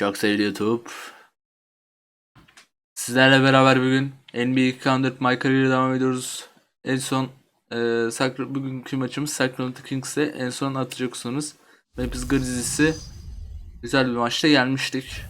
Çok sevgili YouTube. Sizlerle beraber bugün NBA 214 My Career'e devam ediyoruz. En son e, Sacra- bugünkü maçımız Sacramento Kings'e en son atacaksınız. Memphis Grizzlies'i güzel bir maçta gelmiştik.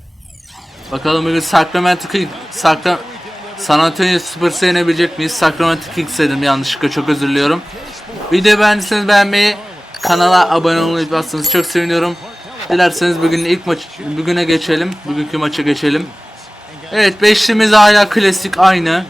Bakalım bugün Sacramento Kings Sacra San Antonio Spurs'ı yenebilecek miyiz? Sacramento Kings dedim yanlışlıkla çok özür diliyorum. Videoyu beğendiyseniz beğenmeyi, kanala abone olmayı unutmazsanız çok seviniyorum. Dilerseniz bugün ilk maç bugüne geçelim. Bugünkü maça geçelim. Evet beşlimiz hala klasik aynı.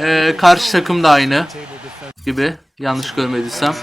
Ee, karşı takım da aynı gibi. Yanlış görmediysem.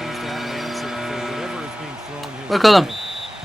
Bakalım.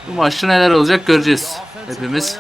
Bu maçta neler olacak göreceğiz hepimiz.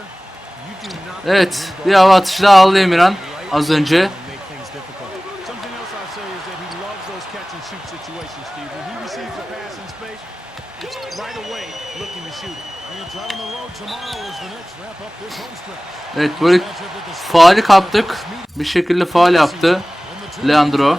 Evet bir hava atışı daha aldı Emirhan az önce. Evet böyle faali kaptık. Bir şekilde faal yaptı. Leandro.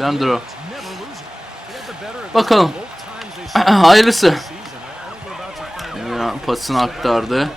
Leandro. Bakalım. Hayırlısı. Emirhan pasını aktardı.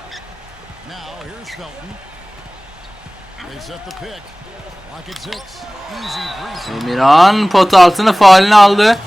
Emirhan pot altına faalini aldı.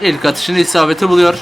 İlk atışını isabeti buluyor.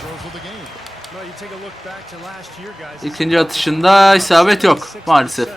İkinci atışında isabet yok maalesef.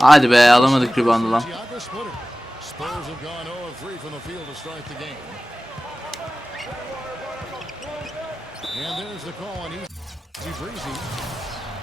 Hadi be alamadık ribandı lan. Tiago Splitter. Spurs have gone 0 of 3 from the field to start the game. And there's the call on easy breezy.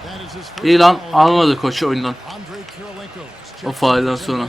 That is his first İyi lan almadı koçu oyundan. O faalden sonra.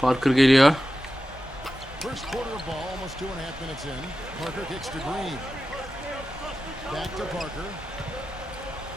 Parker geliyor. First quarter of ball, almost two and a half minutes in. Parker kicks to Green. Back to Parker.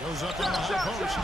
Goes up on the high post.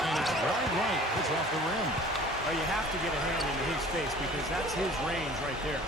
And it's right, right. It's off the rim. Well, you have to get a hand into his face because that's his range right there.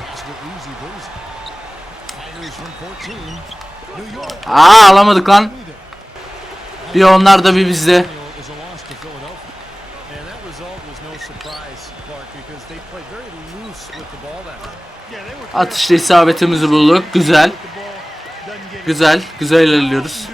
Pass to Easy Breezy. Tigers from 14. New York. Aa alamadık lan. Bir onlar da bir bizde. Atışta isabetimizi bulduk. Güzel. Güzel. Güzel ilerliyoruz.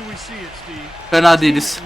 Fena değiliz.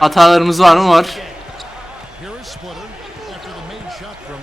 Hatalarımız var mı? Var.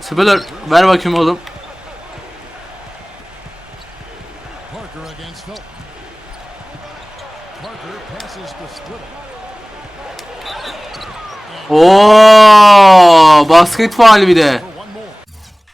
Spiller ver bakayım oğlum. Oo, basket faali bir de.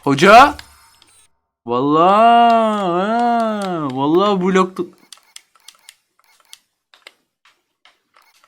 Hoca. Vallahi, vallahi bloktu.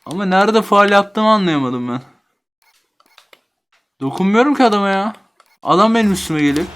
Ama nerede faal yaptığımı anlayamadım ben. Dokunmuyorum ki adama ya. Adam benim üstüme gelip.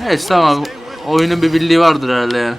Neyse tamam. Oyunun bir birliği vardır herhalde yani.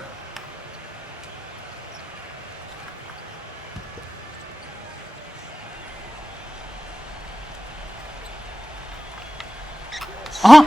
Aha!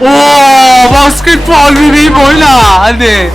Oo, basket faul bebeğim oyna. Hadi.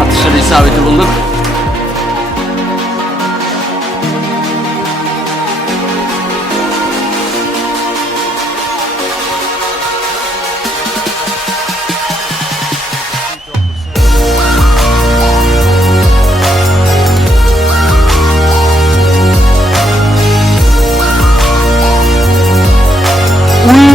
Atışları isabeti bulduk.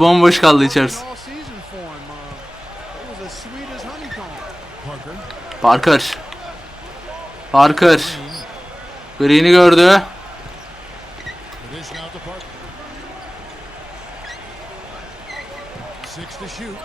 Vallahi bomboş kaldı içerisi. Parker. Parker. Green'i gördü. It is now to Parker. Six to shoot.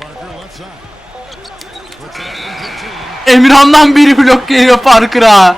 Parker left side. Puts it up from 15. Emirhan'dan biri blok geliyor Parker'a.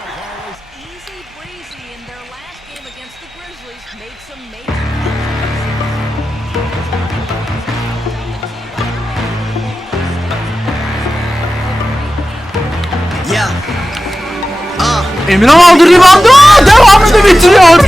Emirhan aldı reboundu. Devamını bitiriyor.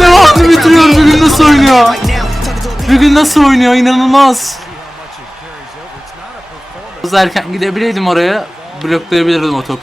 Devamını bitiriyor. Bugün nasıl oynuyor? Bugün nasıl oynuyor? İnanılmaz. Hızlı erken gidebileydim oraya. Bloklayabilirdim o topu.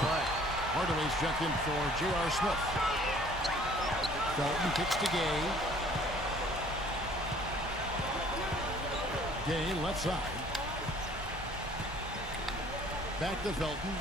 Back to Felton.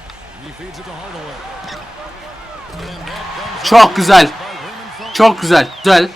He feeds it to Hardaway. Çok güzel. Çok güzel. Güzel.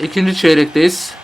İkinci çeyrekteyiz.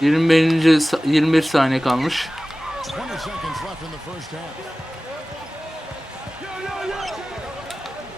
21. sa- 21 saniye kalmış. 20 seconds left in the first half.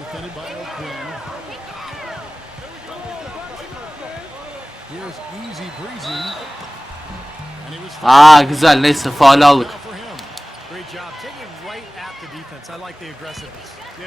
Defended by O'Quinn. Here's easy breezy. And he was Aa güzel neyse faal aldık.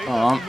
Tamam.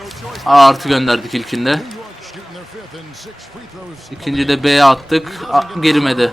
A artı gönderdik ilkinde. İkinci de B'ye attık. A, girmedi.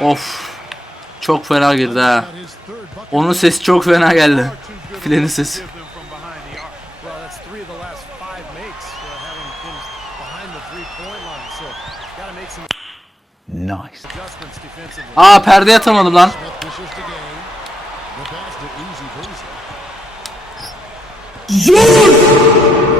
Of. Çok fena girdi ha. Onun sesi çok fena geldi. Filenin sesi. Nice. Aa perde atamadım lan.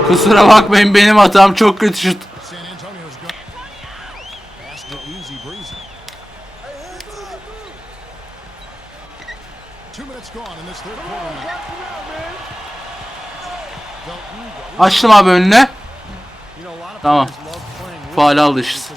Kusura bakmayın benim hatam çok kötü şut. Açtım abi önüne. Tamam. Faal aldı işte.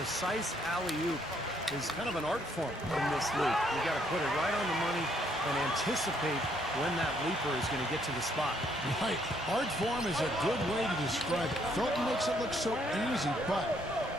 Precise alley-oop is kind of an art form in this league. You got to put it right on the money and anticipate when that leaper is going to get to the spot. Right. Art form is a good way to describe it. Felton makes it look so easy, but,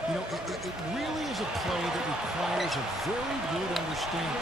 you know, it, it, it really is a play that requires a very good understanding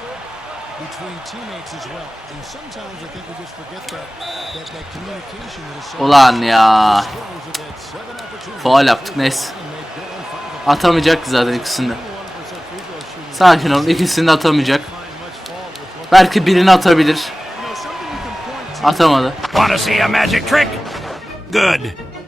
between teammates as well. And sometimes I think we just forget that, that, that communication that is so Ulan ya. Spurs have had seven opportunities Faal yaptık neyse. Atamayacaktı zaten ikisini de. 1% free throw shooting Sakin olun ikisini de atamayacak. Belki birini atabilir. Atamadı. Want to see a magic trick? Good.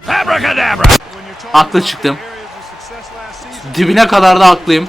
Abracadabra. when you're talking Haklı about çıktım. Dibine kadar da haklıyım.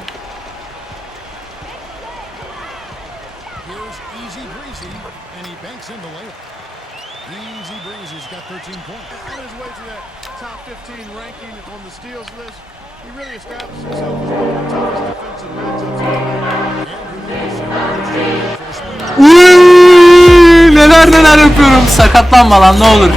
Neler neler yapıyorum. Sakatlanma lan ne olur.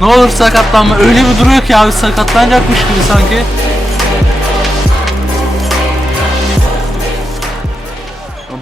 Ne olur sakatlanma. Öyle bir duruyor ki abi sakatlanacakmış gibi sanki.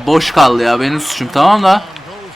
Boş kaldı ya benim suçum tamam da.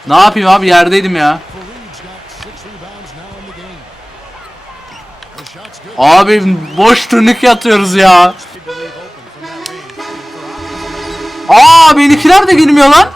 Ne yapayım abi yerdeydim ya. Abi boş turnike atıyoruz ya. Aa benimkiler de girmiyor lan.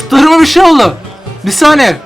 Şutlarıma bir şey oldu. Bir saniye.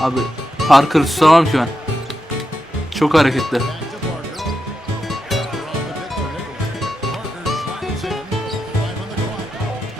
Abi Parker'ı tutamam ki ben. Çok hareketli.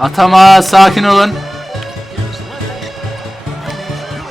Atama sakin olun.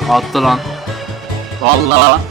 Attı lan. Vallahi.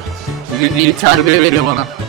İyi terbiye veriyor bana.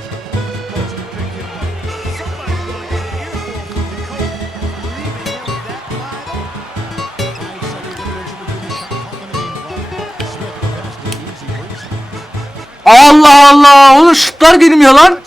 Allah Allah. Oğlum şutlar girmiyor lan.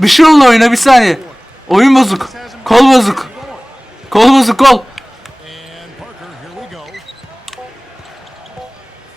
Bir şey oldu oyuna bir saniye. Oyun bozuk. Kol bozuk. Kol bozuk kol. And Parker, here we go.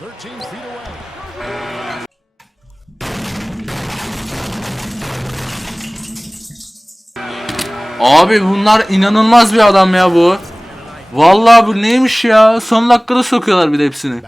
13 feet away. Abi bunlar inanılmaz bir adam ya bu. Vallahi bu neymiş ya? Son dakikada sokuyorlar bir de hepsini.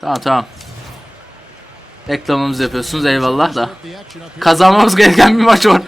Tamam tamam. Reklamımızı yapıyorsunuz eyvallah da. Kazanmamız gereken bir maç var.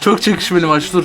Çok çekişmeli maç dur.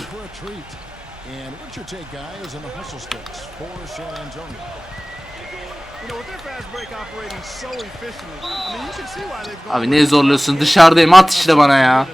Abi ne zorluyorsun dışarıdayım at işte bana ya.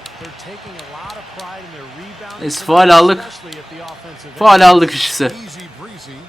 Neyse faal aldık. Faal aldık işisi.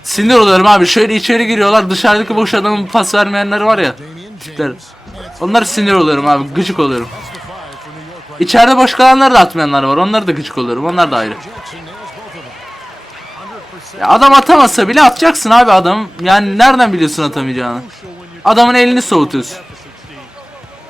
Sinir oluyorum abi şöyle içeri giriyorlar dışarıdaki boş adamın pas vermeyenler var ya. Tipler. Onlara sinir oluyorum abi gıcık oluyorum. İçeride boş kalanları da atmayanlar var onları da gıcık oluyorum onlar da ayrı. Ya adam atamasa bile atacaksın abi adam. Yani nereden biliyorsun atamayacağını? Adamın elini soğutuyorsun.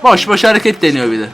Boş boş hareket deniyor bir de.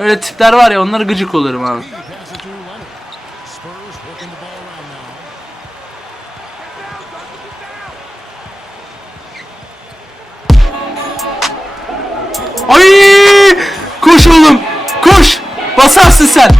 Öyle tipler var ya onlara gıcık oluyorum abi. Ay! Koş oğlum. Koş. Basarsın sen.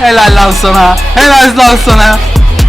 Helal lan sana. Helal lan sana.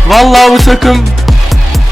Vallahi bu takım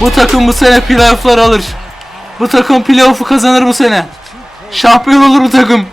bu takım bu sene playoff'lar alır. Bu takım playoff'u kazanır bu sene. Şampiyon olur bu takım.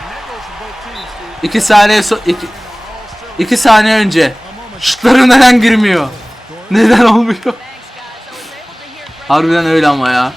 And that goes for both teams, Steve. 2 saniye so iki, iki saniye önce. Şutları neden girmiyor? Neden olmuyor? Harbiden öyle ama ya.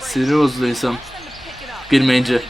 Sinir bozuluyor insan. Girmeyince.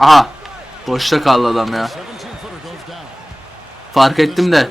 Aha. Boşta kaldı adam ya. 17 footer goes down. Fark ettim de.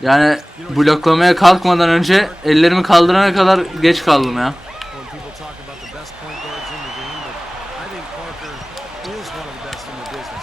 Yani bloklamaya kalkmadan önce ellerimi kaldırana kadar geç kaldım ya.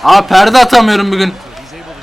Aa perde atamıyorum bugün. He's able to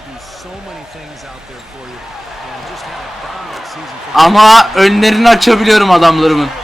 do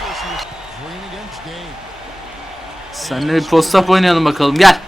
Seninle bir post-up oynayalım bakalım. Gel.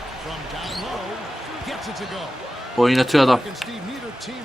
Oynatıyor adam.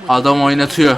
Adam oynatıyor.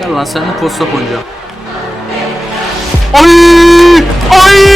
Gel lan seninle post-up oynayacağım. Ay! Ay!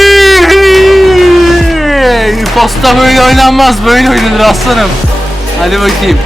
Posta böyle oynanmaz. Böyle oynanır aslanım. Hadi bakayım.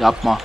Yapma.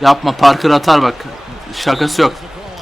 Yapma Parker atar bak. Şakası yok.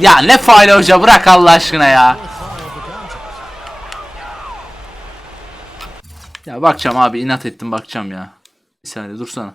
Ya ne faal hoca bırak Allah aşkına ya. Ya bakacağım abi inat ettim bakacağım ya. Bir saniye dursana.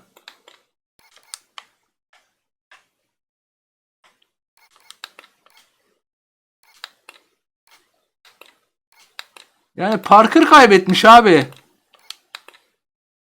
Yani Parker kaybetmiş abi.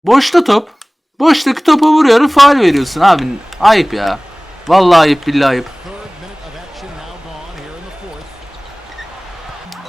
Boşta top. Boştaki topa vuruyorum faal veriyorsun abi. Ayıp ya. Vallahi ayıp billahi ayıp.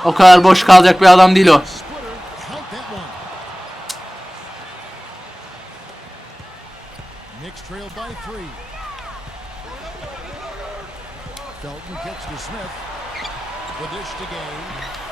O kadar boş kalacak bir adam değil o. Felton kicks to Smith. The dish to Game.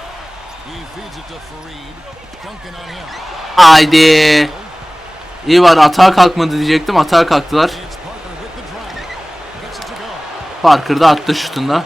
Haydi. İyi var atağa kalkmadı diyecektim. Atağa kalktılar. Parker da attı şutunda.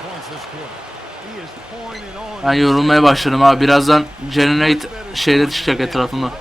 Ben yorulmaya başladım abi. Birazdan Generate şeyleri çıkacak etrafımda.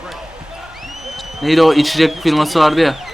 Neydi o içecek firması vardı ya.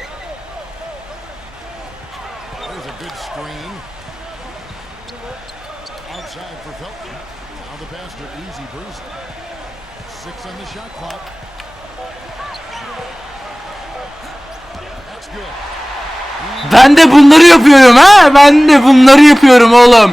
Ben de bunları yapıyorum oğlum.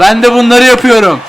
Ben de bunları yapıyorum.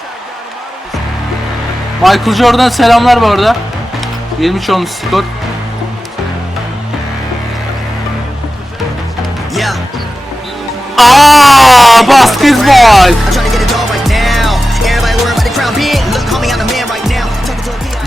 Michael Jordan selamlar bu arada. 23 olmuş skor. Aa basketbol.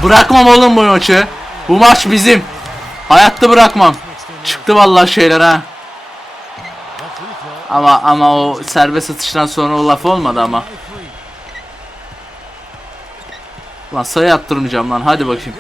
Bırakmam oğlum bu maçı. Bu maç bizim. Hayatta bırakmam. Çıktı vallahi şeyler ha. Ama ama o serbest atıştan sonra o laf olmadı ama. Lan sayı attırmayacağım lan hadi bakayım.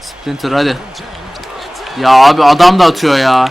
Splinter hadi. From 10. Ya abi adam da atıyor ya.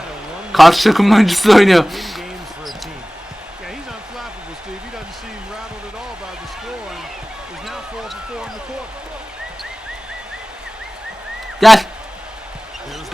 Karşı takımın oyuncusu oynuyor.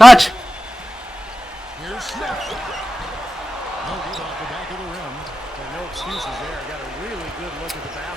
Basket.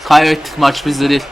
Kaybettik maç bizde değil.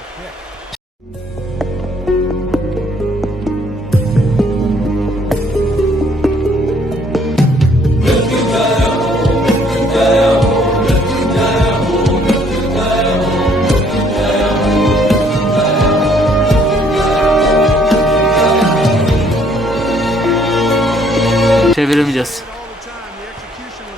Çeviremeyeceğiz.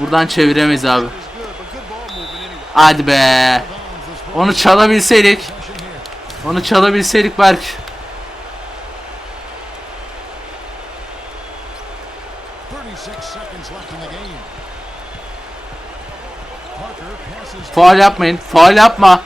Buradan çeviremeyiz abi. Hadi be. Onu çalabilseydik. Onu çalabilseydik belki. 36 seconds left in the game. Parker passes Faul yapmayın. Faul yapma.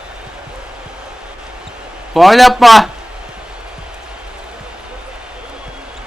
Faul yapma.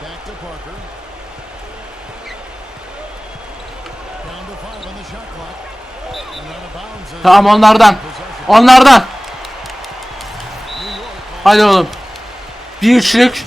back to Parker. Down to five on the shot clock. And out of bounds. as Tamam onlardan. Onlardan. Hadi oğlum. Bir üçlük.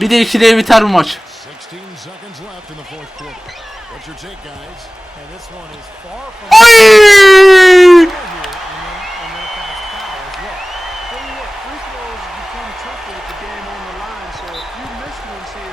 Bir de ikiliye biter bu maç. 16 seconds left in the fourth quarter. What's your take, guys? And this one is far from Ay!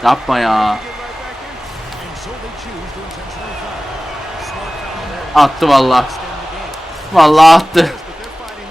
Yapma ya. Attı valla. Extend the game. Valla attı.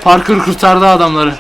Parker kurtardı adamları.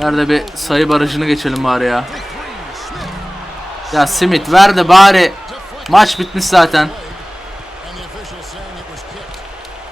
Nerede bir sayı barajını geçelim bari ya. Ya Smith ver de bari. Maç bitmiş zaten.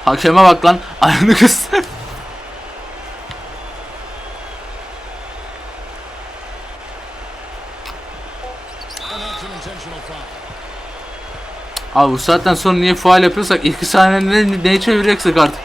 Hakeme bak lan. Ayağını göster. Abi bu saatten sonra niye faal yapıyorsak iki saniyede ne, neyi çevireceksek artık.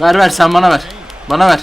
Ver ver sen bana ver. Bana ver.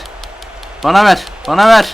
Bana ver. Bana ver.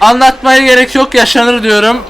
Anlatmaya gerek yok yaşanır diyorum.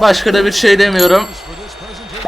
Başka da bir şey demiyorum.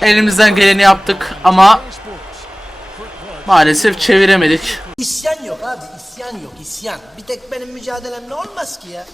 Elimizden geleni yaptık ama maalesef çeviremedik. İsyan yok abi, isyan yok, isyan. Bir tek benim mücadelemle olmaz ki ya.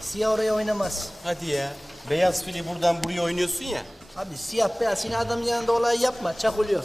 Siyah oraya oynamaz. Hadi ya. Beyaz fili buradan buraya oynuyorsun ya. Abi siyah beyaz yine adam yanında olay yapma, çakılıyor.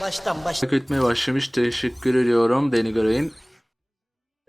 Baştan baş. Takip etmeye başlamış. Teşekkür ediyorum Danny Gray'in.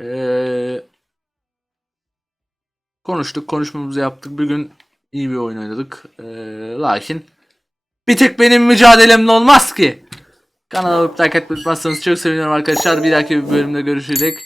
Ee, konuştuk. Konuşmamızı yaptık. Bugün iyi bir oyun oynadık. Ee, lakin bir tek benim mücadelemle olmaz ki. Kanala abone like etmeyi unutmazsanız çok sevinirim arkadaşlar. Bir dahaki bir bölümde görüşecek.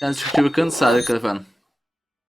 Kendinize çok iyi bakın. Sağlıkla efendim.